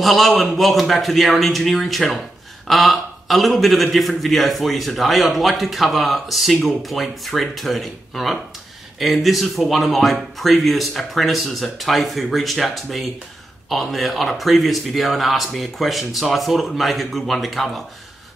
Well, hello and welcome back to the Aaron Engineering channel. Uh, a little bit of a different video for you today. I'd like to cover single point thread turning, all right? And this is for one of my previous apprentices at TAFE who reached out to me on, the, on a previous video and asked me a question. So I thought it would make a good one to cover.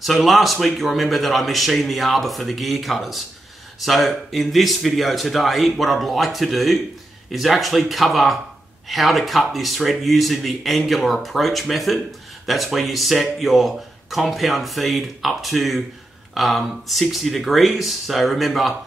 So last week you remember that I machined the arbor for the gear cutters. So in this video today, what I'd like to do is actually cover how to cut this thread using the angular approach method. That's where you set your compound feed up to um, 60 degrees. So remember,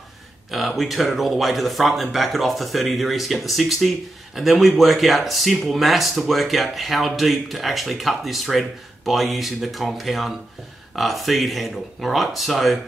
uh, we turn it all the way to the front and then back it off to 30 degrees to get the 60. And then we work out a simple maths to work out how deep to actually cut this thread by using the compound uh, feed handle. All right, so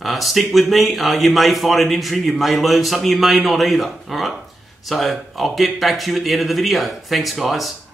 uh, stick with me. Uh, you may find it interesting, you may learn something, you may not either. All right. So I'll get back to you at the end of the video. Thanks, guys.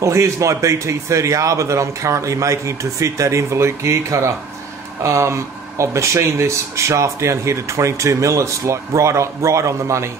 Well, here's my BT30 arbor that I'm currently making to fit that involute gear cutter. Um, I've machined this shaft down here to 22 mil. It's like right on, right on the money.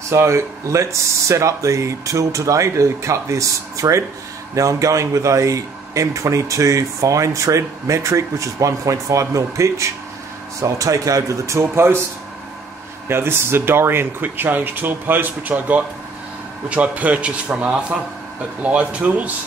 So let's set up the tool today to cut this thread. Now I'm going with a M22 fine thread metric, which is 1.5 mil pitch. So I'll take over to the tool post. Now this is a Dorian quick change tool post which I got, which I purchased from Arthur at Live Tools.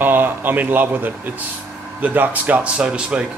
Uh, I'm in love with it. It's the duck's gut, so to speak.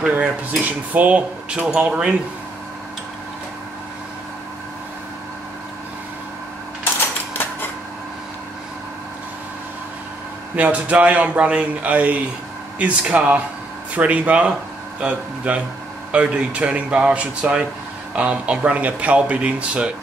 Bring around position four, tool holder in. Now today I'm running a ISCAR threading bar, uh, you know, OD turning bar I should say. Um, I'm running a PAL bit insert.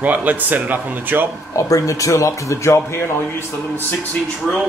Right, let's set it up on the job. I'll bring the tool up to the job here and I'll use the little 6 inch rule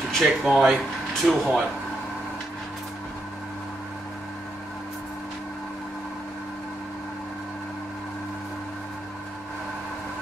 to check my tool height.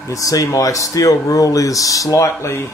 You see my steel rule is slightly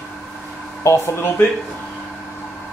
off a little bit.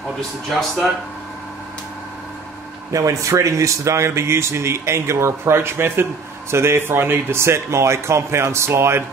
I'll just adjust that. Now when threading this today I'm going to be using the angular approach method. So therefore I need to set my compound slide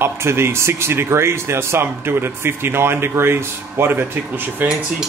up to the 60 degrees. Now some do it at 59 degrees, whatever tickles your fancy.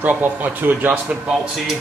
Drop off my two adjustment bolts here.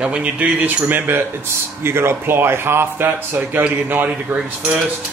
Now when you do this, remember it's you've got to apply half that, so go to your 90 degrees first.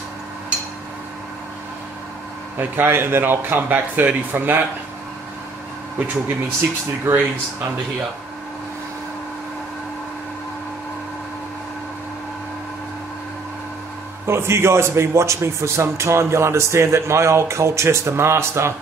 Okay, and then I'll come back 30 from that, which will give me 60 degrees under here. Well, if you guys have been watching me for some time, you'll understand that my old Colchester Master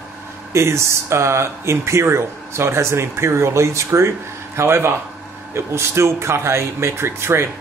is uh, Imperial, so it has an Imperial lead screw. However, it will still cut a metric thread.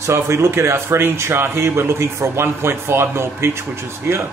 So if we look at our threading chart here, we're looking for a 1.5 mil pitch, which is here.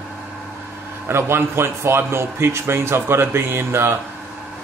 And a 1.5 mil pitch means I've got to be in uh,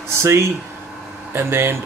C and then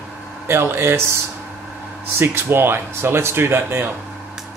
LS 6Y. So let's do that now.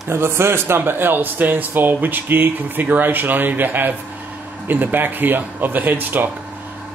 Now the first number L stands for which gear configuration I need to have in the back here of the headstock.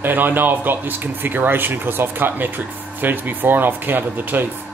And I know I've got this configuration because I've cut metric threads before and I've counted the teeth.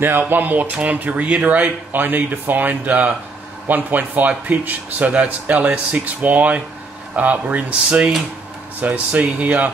Now, one more time to reiterate, I need to find uh, 1.5 pitch, so that's LS6Y. Uh, we're in C, so C here.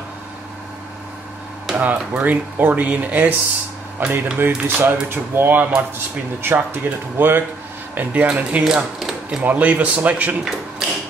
Uh, we're in already in S. I need to move this over to Y. I might have to spin the chuck to get it to work. And down in here, in my lever selection,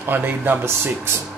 I need number six.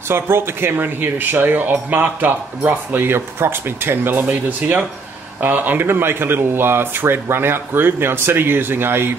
So I brought the camera in here to show you. I've marked up roughly approximately 10 millimeters here. Uh, I'm going to make a little uh, thread run out groove. Now instead of using a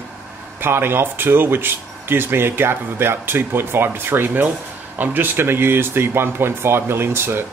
parting off tool which gives me a gap of about 2.5 to 3 mil, I'm just going to use the 1.5 mil insert.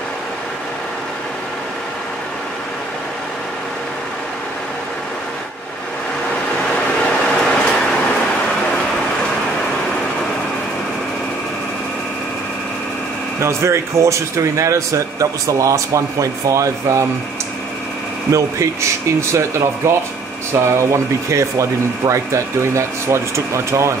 And I was very cautious doing that as that, that was the last 1.5 um, mil pitch insert that I've got. So I want to be careful I didn't break that doing that, so I just took my time.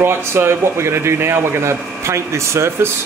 Right, so what we're going to do now, we're going to paint this surface.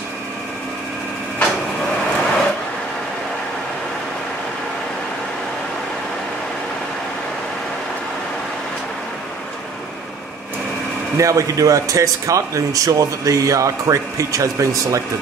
Now we can do our test cut and ensure that the uh, correct pitch has been selected.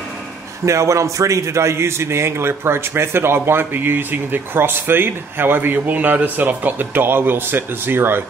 Now when I'm threading today using the angular approach method I won't be using the cross feed however you will notice that I've got the die wheel set to zero.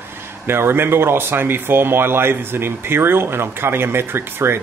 Now remember what I was saying before my lathe is an imperial and I'm cutting a metric thread.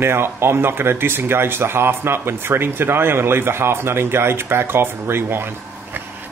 Now I'm not going to disengage the half nut when threading today I'm going to leave the half nut engaged back off and rewind.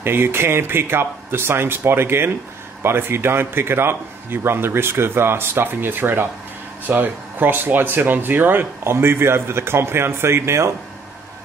Now you can pick up the same spot again but if you don't pick it up, you run the risk of uh, stuffing your thread up. So cross slide set on zero. I'll move you over to the compound feed now.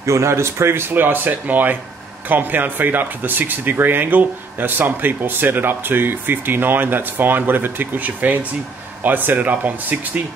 You'll notice previously I set my compound feed up to the 60 degree angle. Now some people set it up to 59, that's fine, whatever tickles your fancy. I set it up on 60.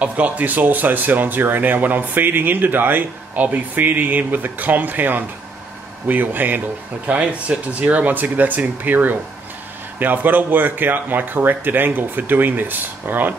I've got this also set on zero. Now when I'm feeding in today, I'll be feeding in with the compound wheel handle, okay? Set to zero, once again that's an imperial. Now I've got to work out my corrected angle for doing this, alright?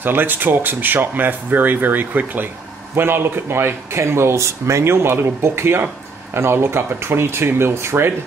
So let's talk some shop math very, very quickly. When I look at my Kenwell's manual, my little book here, and I look up a 22 mil thread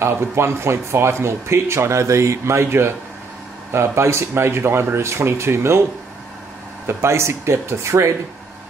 uh, with 1.5 mil pitch, I know the major, uh, basic major diameter is 22 mil. The basic depth of thread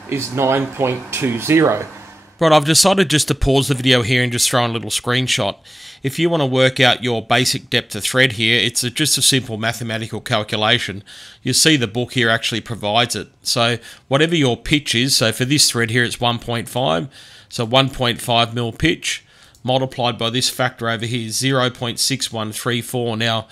is 9.20. Right, I've decided just to pause the video here and just throw in a little screenshot. If you want to work out your basic depth of thread here, it's a, just a simple mathematical calculation. You see the book here actually provides it. So whatever your pitch is, so for this thread here it's 1.5, so 1.5 mil pitch multiplied by this factor over here, 0.6134. Now,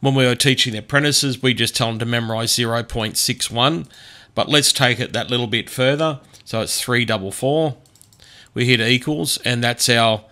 when we were teaching the apprentices, we just tell them to memorize 0.61, but let's take it that little bit further. So it's 344 we hit equals, and that's our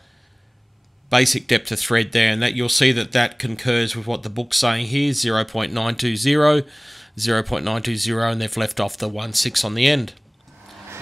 basic depth of thread there. And that you'll see that that concurs with what the book's saying here, 0.920, 0.920, and they've left off the 1 6 on the end.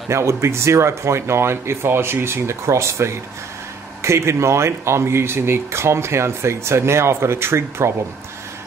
Now it would be 0.9 if I was using the cross feed. Keep in mind, I'm using the compound feed, so now I've got a trig problem.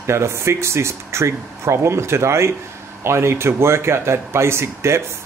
Now to fix this trig problem today, I need to work out that basic depth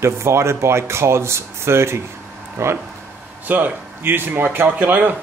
divided by cos 30 right? So, using my calculator,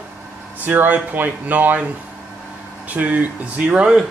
0.920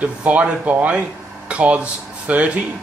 divided by cos 30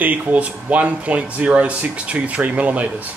equals 1.0623 millimeters.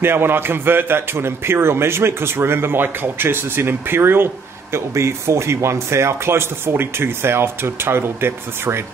Now when I convert that to an imperial measurement, because remember my Colchester is in imperial, it will be 41 thou, close to 42 thou to total depth of thread.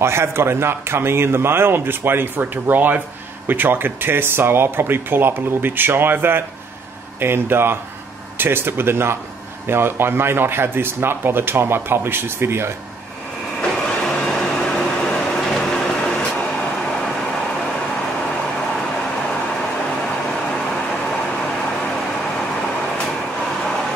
I have got a nut coming in the mail. I'm just waiting for it to arrive, which I could test. So I'll probably pull up a little bit shy of that and uh, test it with a nut. Now, I may not have this nut by the time I publish this video.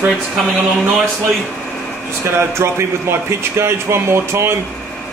Threads coming along nicely. Just going to drop in with my pitch gauge one more time.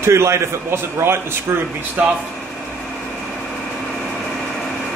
Too late if it wasn't right, the screw would be stuffed.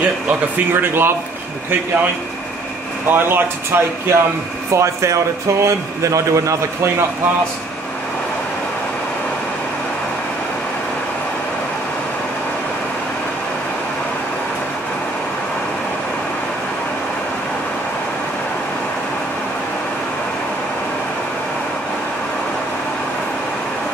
Yep, like a finger in a glove. We'll keep going. I like to take um, five thou at a time, and then I do another clean-up pass.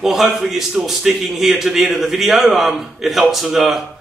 Well, hopefully you're still sticking here to the end of the video. Um, it helps with the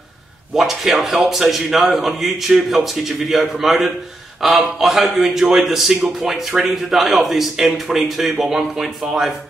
watch count helps, as you know, on YouTube, helps get your video promoted. Um, I hope you enjoyed the single point threading today of this M22 by 1.5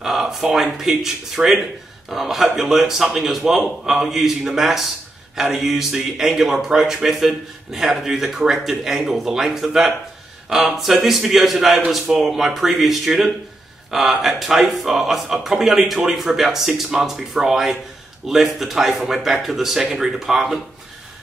uh, fine pitch thread. Um, I hope you learnt something as well uh, using the mass, how to use the angular approach method, and how to do the corrected angle, the length of that. Um, so this video today was for my previous student uh, at TAFE. Uh, I, I, probably only taught him for about six months before I left the TAFE and went back to the secondary department.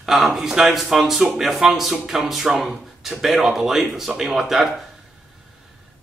Um, his name's Phuntsok. Now, Phuntsok comes from Tibet, I believe, or something like that.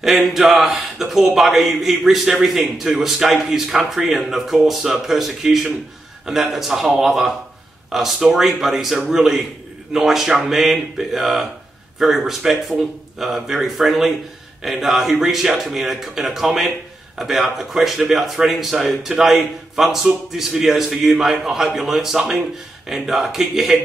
And uh, the poor bugger, he, he, risked everything to escape his country and, of course, uh, persecution. And that, that's a whole other uh, story. But he's a really nice young man, uh, very respectful, uh, very friendly and uh, he reached out to me in a, in a, comment about a question about threading. So today, Phuntsok, this video is for you, mate. I hope you learned something, and uh, keep your head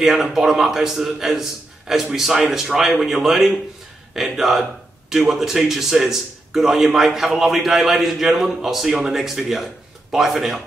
down and bottom up, as the, as as we say in Australia when you're learning, and uh, do what the teacher says. Good on you, mate. Have a lovely day, ladies and gentlemen. I'll see you on the next video. Bye for now.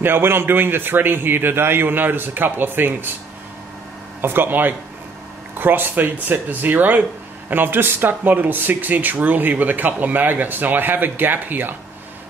Now, when I'm doing the threading here today, you'll notice a couple of things. I've got my cross feed set to zero and I've just stuck my little six inch rule here with a couple of magnets. Now I have a gap here.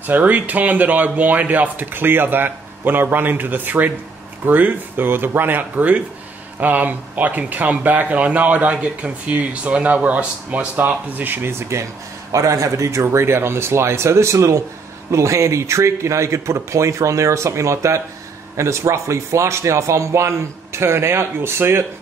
So every time that I wind off to clear that when I run into the thread groove or the run out groove, um, I can come back and I know I don't get confused so I know where I, my start position is again. I don't have a digital readout on this lathe. So this is a little, little handy trick, you know, you could put a pointer on there or something like that and it's roughly flush. Now if I'm one turn out, you'll see it.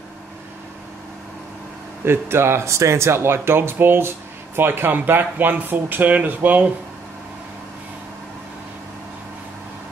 It uh, stands out like dog's balls. If I come back one full turn as well.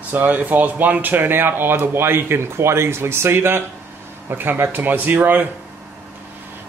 So if I was one turn out either way, you can quite easily see that. I come back to my zero.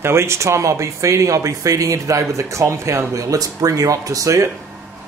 Now each time I'll be feeding, I'll be feeding in today with the compound wheel. Let's bring you up to see it.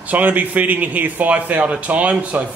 So I'm going to be feeding in here 5 thou at a time. So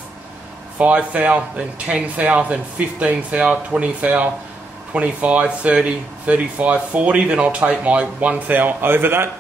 5 thou, then 10 thou, then 15 thou, 20 thou, 25, 30, 35, 40. Then I'll take my 1 thou over that.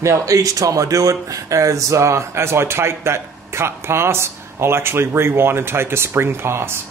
Now each time I do it, as, uh, as I take that cut pass, I'll actually rewind and take a spring pass.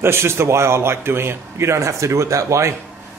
That's just the way I like doing it. You don't have to do it that way.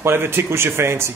Whatever tickles your fancy.